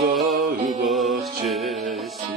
bağı bahçesi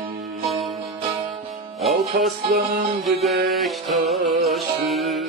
Alpaslanım dibek taşı.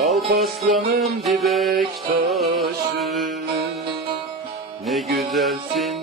Alpaslanım dibek taşı. Ne güzelsin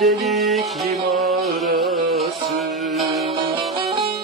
delik limarası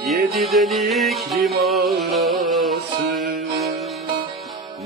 Yedi delik limarası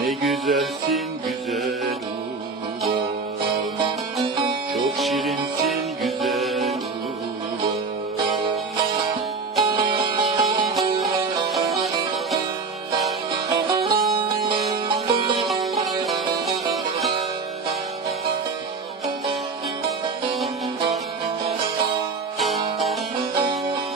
Ne güzelsin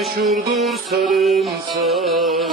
meşhurdur sarımsağı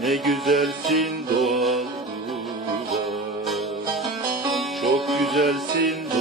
Ne güzelsin doğal ulan Çok güzelsin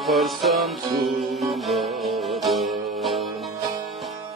Ev yaparsan tuğladan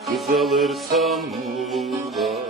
Kız alırsan muğladan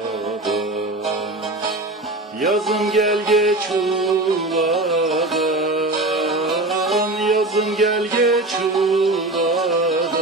Yazın gel geç uğladan Yazın gel geç uğladan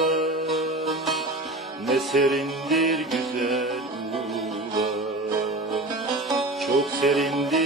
Ne serindir güzel uğlan Çok serindir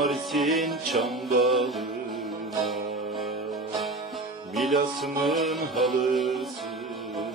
Marmaris'in çambalına Milas'ımın halısına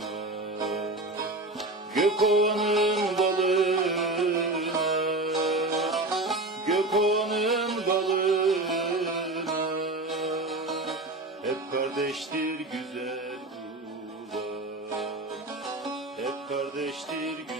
Gökova'nın balına Gökova'nın balına Hep kardeştir güzel ulan Hep kardeştir güzel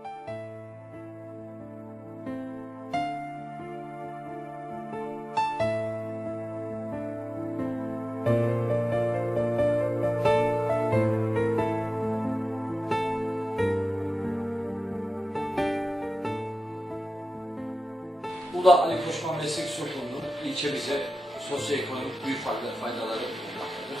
Ula Ali Koçman Meslek Okulu'nun ilçemize sosyoekonomik büyük fayda- faydaları bulunmaktadır.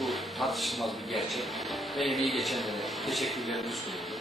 Bu tartışılmaz bir gerçek. Ve emeği geçenlere teşekkürlerimi sunuyorum.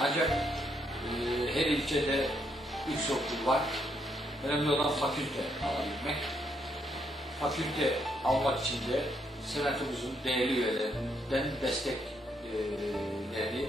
Ancak e, her ilçede üç okul var. Önemli olan fakülte alabilmek. Fakülte almak için de senatomuzun değerli üyelerinden desteklerini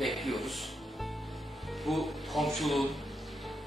bekliyoruz. Bu komşuluğun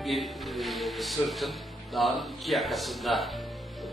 bir e, sırtın dağın iki yakasında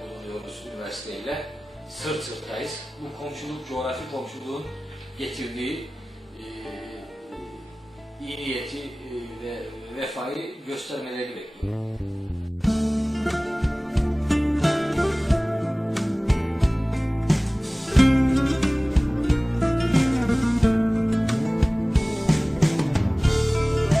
bulunuyoruz üniversiteyle. Sırt sırtayız. Bu komşuluk, coğrafi komşuluğun getirdiği e, iyi niyeti e, ve vefayı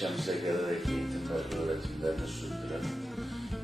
göstermelerini bekliyorum. sürdüren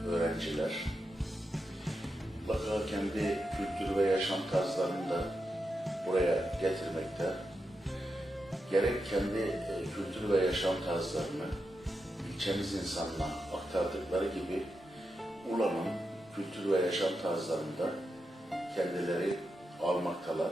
öğrenciler mutlaka kendi kültür ve yaşam tarzlarını da buraya getirmekte. Gerek kendi e, kültür ve yaşam tarzlarını ilçemiz insanına aktardıkları gibi Ula'nın kültür ve yaşam tarzlarında kendileri almaktalar.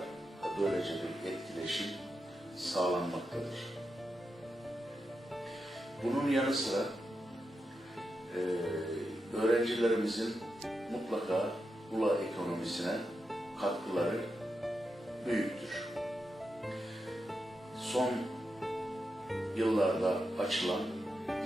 Böylece bir etkileşim sağlanmaktadır. Bunun yanı sıra e, öğrencilerimizin mutlaka Ula ekonomisine katkıları büyüktür. Son yıllarda açılan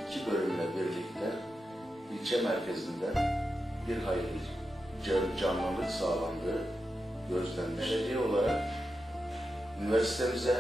iki bölümle birlikte ilçe merkezinde bir hayli can- canlılık sağlandığı gözlenmiş. Belediye olarak üniversitemize,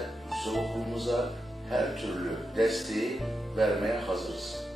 okulumuza her türlü desteği vermeye hazırız.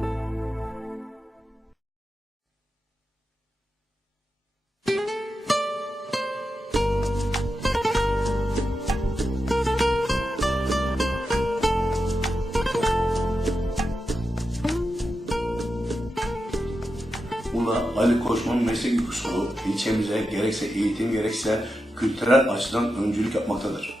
Meslek Yüksekokulu ilçemize gerekse eğitim gerekse kültürel açıdan öncülük yapmaktadır.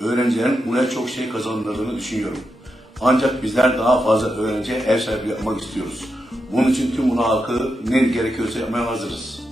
Öğrencilerin Ula'ya çok şey kazandırdığını düşünüyorum. Ancak bizler daha fazla öğrenciye ev sahipliği yapmak istiyoruz. Bunun için tüm Ula halkı ne gerekiyorsa yapmaya hazırız.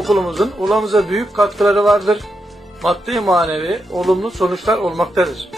Okulumuzun ulamıza büyük katkıları vardır. Maddi manevi olumlu sonuçlar olmaktadır.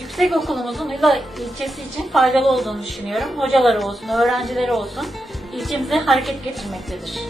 Yüksek okulumuzun İla ilçesi için faydalı olduğunu düşünüyorum. Hocaları olsun, öğrencileri olsun ilçemize hareket getirmektedir.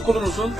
Okulumuzun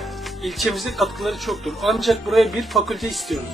ilçemize katkıları çoktur. Ancak buraya bir fakülte istiyoruz.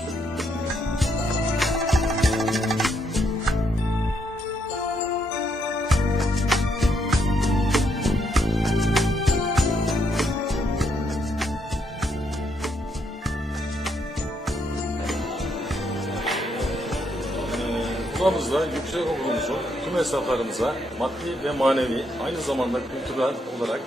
Kulağımızda yüksek okulumuzun tüm esnaflarımıza maddi ve manevi aynı zamanda kültürel olarak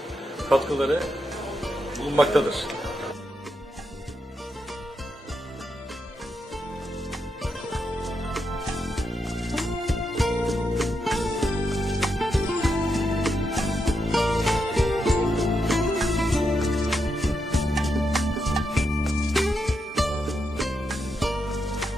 katkıları bulunmaktadır.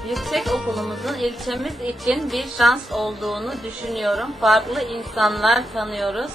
Yüksek okulumuzun ilçemiz için bir şans olduğunu düşünüyorum. Farklı insanlar tanıyoruz,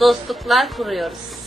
dostluklar kuruyoruz.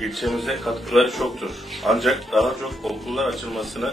İlçemize katkıları çoktur. Ancak daha çok okullar açılmasını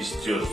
istiyoruz.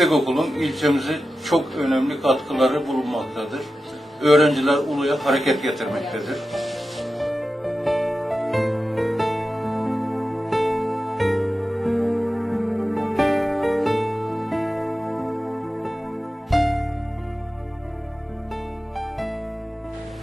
Yüksekokulun ilçemize çok önemli katkıları bulunmaktadır. Öğrenciler Ulu'ya hareket getirmektedir.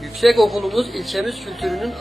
Yüksek okulumuz ilçemiz kültürünün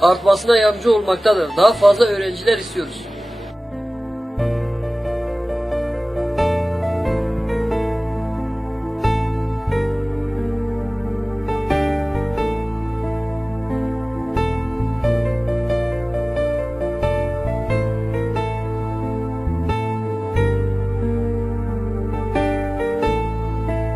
artmasına yardımcı olmaktadır. Daha fazla öğrenciler istiyoruz.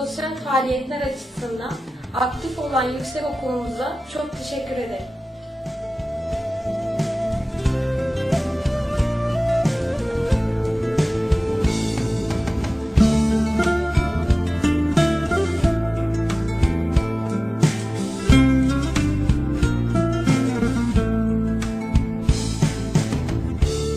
Sosyal faaliyetler açısından aktif olan yüksek okulumuza çok teşekkür ederim.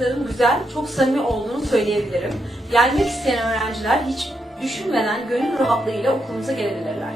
Arkadaşlıkların güzel, çok samimi olduğunu söyleyebilirim. Gelmek isteyen öğrenciler hiç düşünmeden gönül rahatlığıyla okulumuza gelebilirler.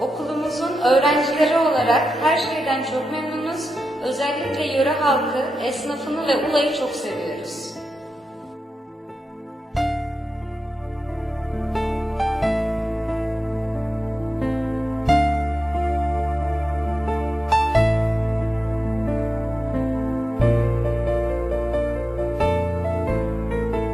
Okulumuzun öğrencileri olarak her şeyden çok memnunuz. Özellikle yöre halkı, esnafını ve Ula'yı çok seviyoruz.